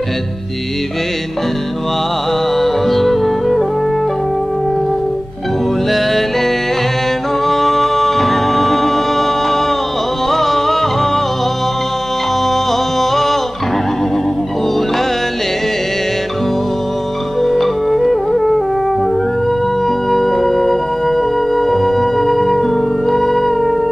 ඇති වෙනවා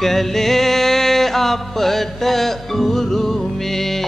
කැලේ අපට උරුමේ.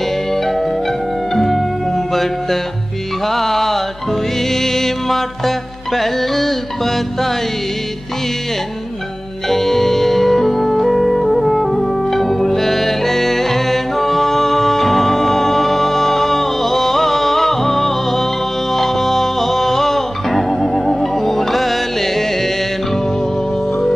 උඹට පිහාටුයි මට පැල්පතයි තියෙන්නේ.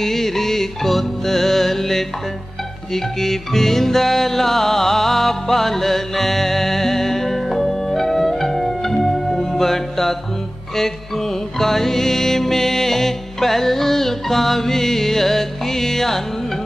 කිරි කොතලෙට ඉකි බිඳලා බලනෑ උඹටත් එක්කයි මේ පැල් කවිය කියන්නේ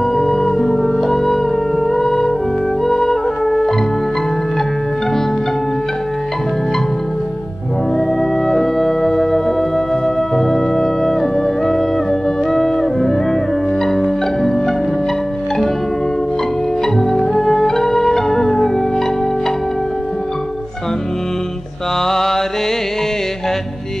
සංසාරේ හැටි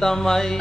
තමයි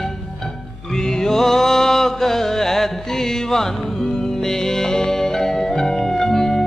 වියෝග ඇතිවන්නේ.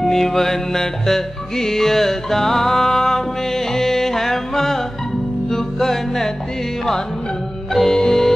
නිවනට ගියදාමේ හැම දුක නැතිවන්නේ.